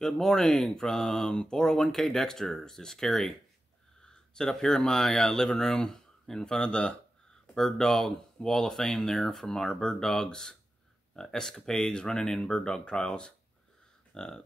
Good morning from 401k Dexter's. This is Carrie. Sit up here in my uh, living room in front of the Bird Dog Wall of Fame there from our Bird Dogs uh, escapades running in Bird Dog trials. Uh,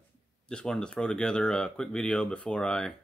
just wanted to throw together a quick video before I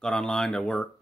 got online to work.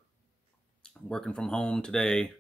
I'm working from home today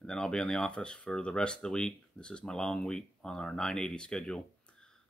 and then I'll be in the office for the rest of the week. This is my long week on our 980 schedule.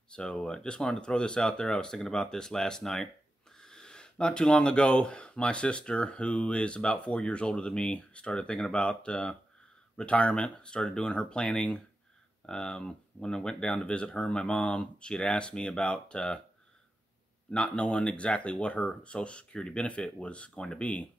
So uh, just wanted to throw this out there. I was thinking about this last night. Not too long ago, my sister, who is about four years older than me, started thinking about uh, retirement, started doing her planning. Um, when I went down to visit her and my mom, she had asked me about uh, not knowing exactly what her Social Security benefit was going to be.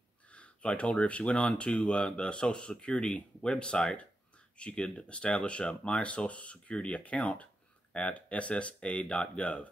So I told her if she went on to uh, the Social Security website, she could establish a My Social Security account at ssa.gov.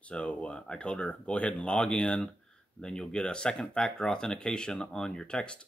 So uh, I told her, go ahead and log in. Then you'll get a second factor authentication on your text.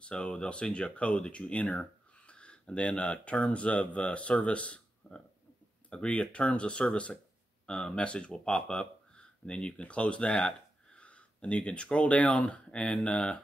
So they'll send you a code that you enter. And then uh, terms of uh, service, uh, agree to terms of service uh, message will pop up. And then you can close that. And you can scroll down and uh,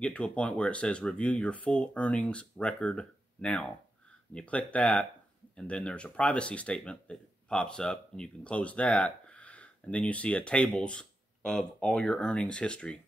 get to a point where it says review your full earnings record now. And you click that and then there's a privacy statement that pops up and you can close that. And then you see a tables of all your earnings history.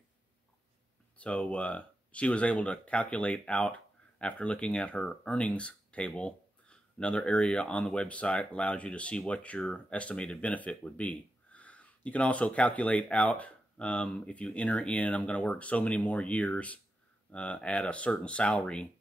So uh, she was able to calculate out after looking at her earnings table another area on the website allows you to see what your estimated benefit would be. You can also calculate out um, if you enter in i'm going to work so many more years uh, at a certain salary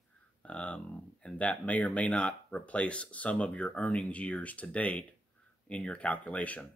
um, and that may or may not replace some of your earnings years to date in your calculation.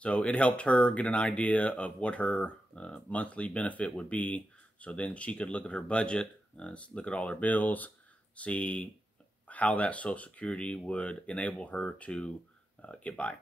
So it helped her get an idea of what her uh, monthly benefit would be. So then she could look at her budget, uh, look at all her bills, see how that Social Security would enable her to uh, get by.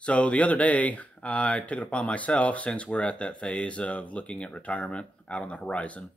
So the other day, I took it upon myself, since we're at that phase of looking at retirement out on the horizon,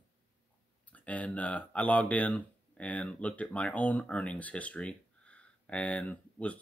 and uh, I logged in and looked at my own earnings history and was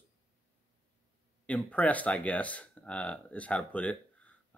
impressed, I guess, uh, is how to put it.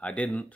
I didn't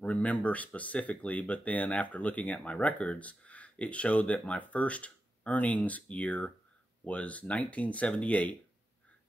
remember specifically, but then after looking at my records, it showed that my first earnings year was 1978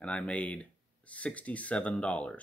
and I made $67.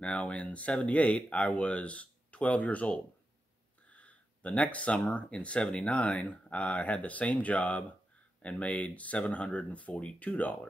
Now in 78, I was 12 years old. The next summer in 79, I had the same job and made $742.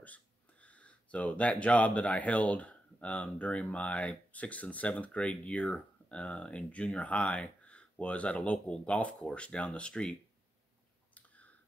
So that job that I held um, during my sixth and seventh grade year uh, in junior high was at a local golf course down the street.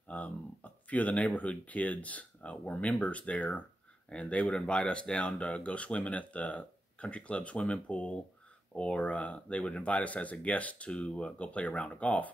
Um, a few of the neighborhood kids uh, were members there, and they would invite us down to go swimming at the country club swimming pool or uh, they would invite us as a guest to uh, go play a round of golf.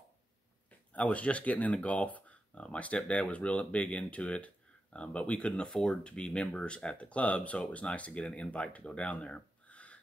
I was just getting into golf. Uh, my stepdad was real big into it, um, but we couldn't afford to be members at the club, so it was nice to get an invite to go down there.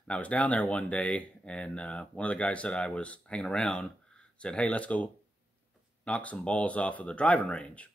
And I was down there one day, and uh, one of the guys that I was hanging around said, "Hey, let's go knock some balls off of the driving range."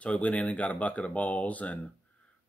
So we went in and got a bucket of balls and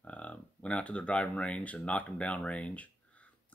um, went out to the driving range and knocked them down range.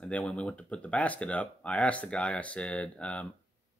And then when we went to put the basket up, I asked the guy, I said, um,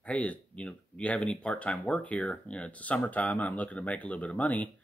hey, you know, do you have any part-time work here? You know, it's summertime and I'm looking to make a little bit of money.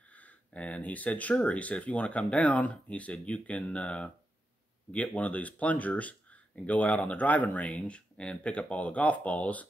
And he said, sure. He said, if you want to come down, he said, you can uh, get one of these plungers and go out on the driving range and pick up all the golf balls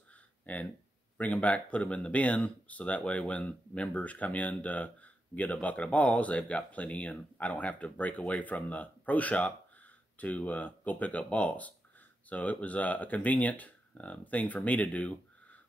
and bring them back, put them in the bin. So that way when members come in to get a bucket of balls, they've got plenty and I don't have to break away from the pro shop to uh, go pick up balls. So it was a, a convenient um, thing for me to do.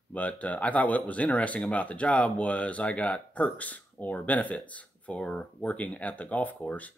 But uh, I thought what was interesting about the job was I got perks or benefits for working at the golf course.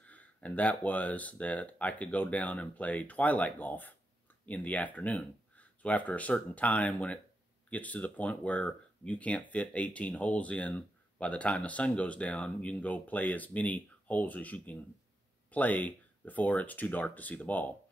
And that was that I could go down and play twilight golf in the afternoon. So after a certain time, when it gets to the point where you can't fit 18 holes in by the time the sun goes down, you can go play as many holes as you can play before it's too dark to see the ball.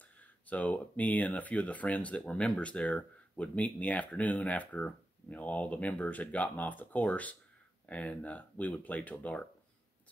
So me and a few of the friends that were members there would meet in the afternoon after you know all the members had gotten off the course, and uh, we would play till dark.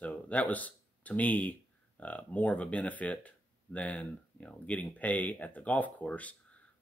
So that was to me uh, more of a benefit than you know getting pay at the golf course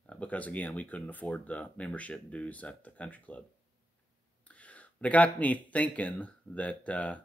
uh, because again we couldn't afford the membership dues at the country club. But it got me thinking that uh,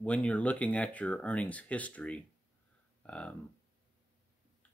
when you're looking at your earnings history, um,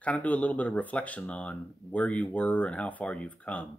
kind of do a little bit of reflection on where you were and how far you've come.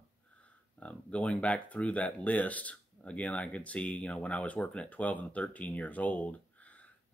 Um, going back through that list, again, I could see, you know, when I was working at 12 and 13 years old,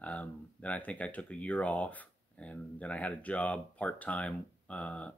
um, then I think I took a year off, and then I had a job part time uh,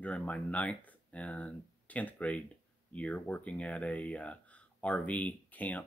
during my ninth and 10th grade year working at a uh, RV camp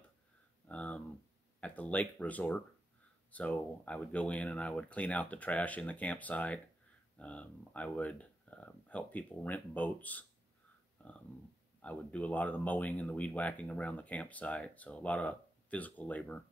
um, at the lake resort. So I would go in and I would clean out the trash in the campsite. Um, I would uh, help people rent boats. Um, I would do a lot of the mowing and the weed whacking around the campsite. So a lot of physical labor,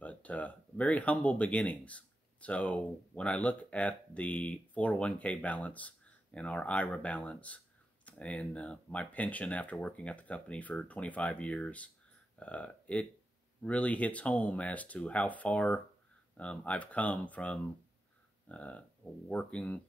but uh, very humble beginnings. So when I look at the 401k balance and our IRA balance and uh, my pension after working at the company for 25 years, uh, it really hits home as to how far um, I've come from uh, working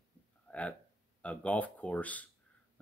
at a golf course,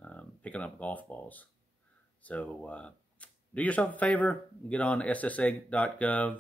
um, picking up golf balls. So uh, do yourself a favor, get on SSA.gov,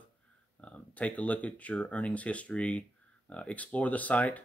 um, take a look at your earnings history, uh, explore the site.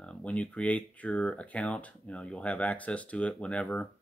Um, when you create your account, you know you'll have access to it whenever.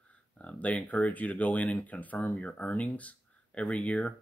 Um, they encourage you to go in and confirm your earnings every year